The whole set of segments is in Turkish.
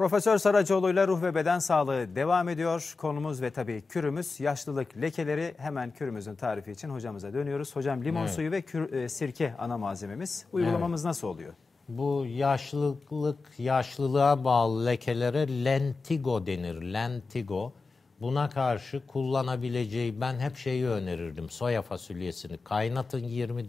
Profesör Saracoğlu ile ruh ve beden sağlığı devam ediyor. Konumuz ve tabii kürümüz yaşlılık lekeleri. Hemen kürümüzün tarifi için hocamıza dönüyoruz. Hocam limon Evet. suyu ve kür- e, sirke ana malzememiz. Uygulamamız nasıl oluyor? Bu yaşlılık, yaşlılığa bağlı lekelere lentigo denir. Lentigo. Buna karşı kullanabileceği ben hep şeyi önerirdim. Soya fasulyesini kaynatın 20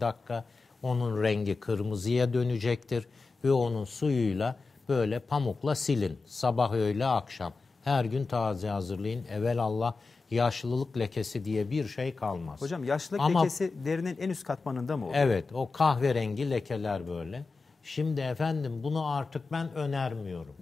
dakika. Onun rengi kırmızıya dönecektir. Ve onun suyuyla böyle pamukla silin. Sabah öğle akşam. Her gün taze hazırlayın. Evelallah yaşlılık lekesi diye bir şey kalmaz. Hocam yaşlılık Ama- lekesi derinin en üst katmanında mı oluyor? Evet o kahverengi lekeler böyle. Şimdi efendim bunu artık ben önermiyorum.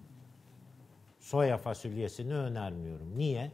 Soya fasulyesini önermiyorum. Niye?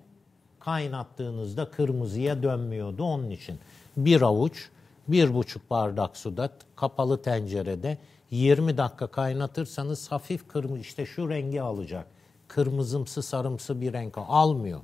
Kaynattığınızda kırmızıya dönmüyordu onun için. Bir avuç, bir buçuk bardak suda kapalı tencerede 20 dakika kaynatırsanız hafif kırmızı işte şu rengi alacak. Kırmızımsı sarımsı bir renk almıyor.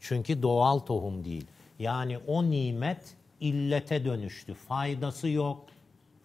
Çünkü doğal tohum değil. Yani o nimet illete dönüştü. Faydası yok.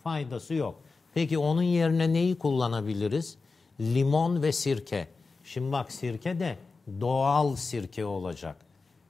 Faydası yok. Peki onun yerine neyi kullanabiliriz? Limon ve sirke. Şimdi bak sirke de doğal sirke olacak.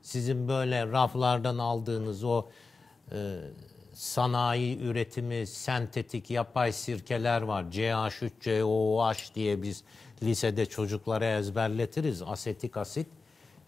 Sizin böyle raflardan aldığınız o e, sanayi üretimi sentetik yapay sirkeler var. CH3, COOH diye biz lisede çocuklara ezberletiriz. Asetik asit.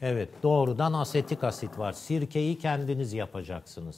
Evet doğrudan asetik asit var. Sirkeyi kendiniz yapacaksınız.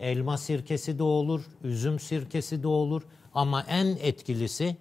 Elma sirkesi de olur, üzüm sirkesi de olur ama en etkilisi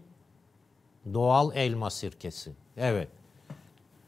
doğal elma sirkesi. Evet.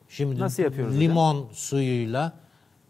Şimdi Nasıl yapıyoruz hocam? limon suyuyla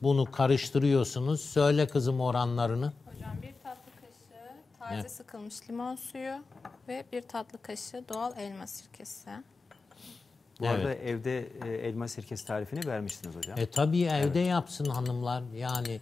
bunu karıştırıyorsunuz. Söyle kızım oranlarını. Taze sıkılmış limon suyu ve bir tatlı kaşığı doğal elma sirkesi. Bu Evet. arada evde e, elma sirkesi tarifini vermiştiniz hocam. E tabii evde yapsın hanımlar. Yani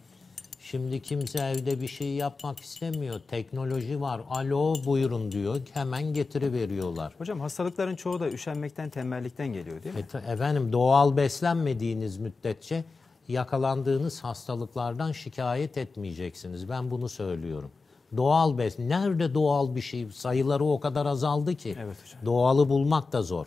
şimdi kimse evde bir şey yapmak istemiyor. Teknoloji var. Alo buyurun diyor. Hemen getiriveriyorlar. Hocam hastalıkların çoğu da üşenmekten, tembellikten geliyor değil mi? E ta- efendim doğal beslenmediğiniz müddetçe yakalandığınız hastalıklardan şikayet etmeyeceksiniz. Ben bunu söylüyorum. Doğal bes. Nerede doğal bir şey? Sayıları o kadar azaldı ki. Evet hocam. Doğalı bulmak da zor.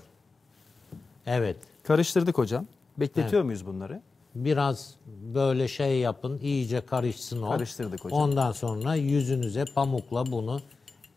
Evet. Karıştırdık hocam. Bekletiyor muyuz bunları? Biraz böyle şey yapın, iyice karışsın o. Karıştırdık hocam. Ondan sonra yüzünüze pamukla bunu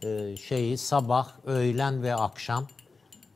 e, şeyi sabah, öğlen ve akşam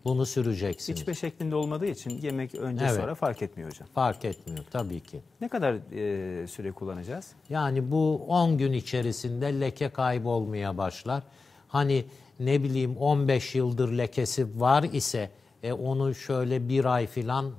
bunu süreceksiniz. İçme şeklinde olmadığı için yemek önce Evet. sonra fark etmiyor hocam. Fark etmiyor tabii ki. Ne kadar e, süre kullanacağız? Yani bu 10 gün içerisinde leke kaybolmaya başlar. Hani ne bileyim 15 yıldır lekesi var ise e, onu şöyle bir ay filan e,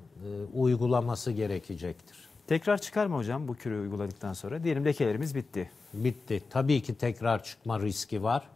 uygulaması gerekecektir. Tekrar çıkar mı hocam bu kürü uyguladıktan sonra? Diyelim lekelerimiz bitti. Bitti. Tabii ki tekrar çıkma riski var.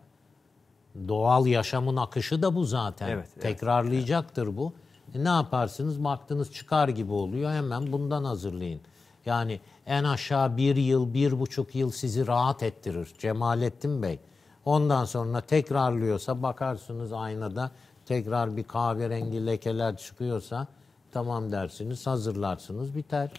Doğal yaşamın akışı da bu zaten. Evet, evet, Tekrarlayacaktır bu. E ne yaparsınız? Baktınız çıkar gibi oluyor. Hemen bundan hazırlayın. Yani en aşağı bir yıl, bir buçuk yıl sizi rahat ettirir Cemalettin Bey. Ondan sonra tekrarlıyorsa bakarsınız aynada tekrar bir kahverengi lekeler çıkıyorsa tamam dersiniz, hazırlarsınız, biter.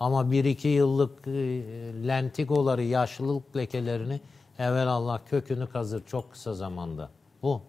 Ama bir iki yıllık e, lentigoları, yaşlılık lekelerini evvel Allah kökünü kazır çok kısa zamanda. Bu.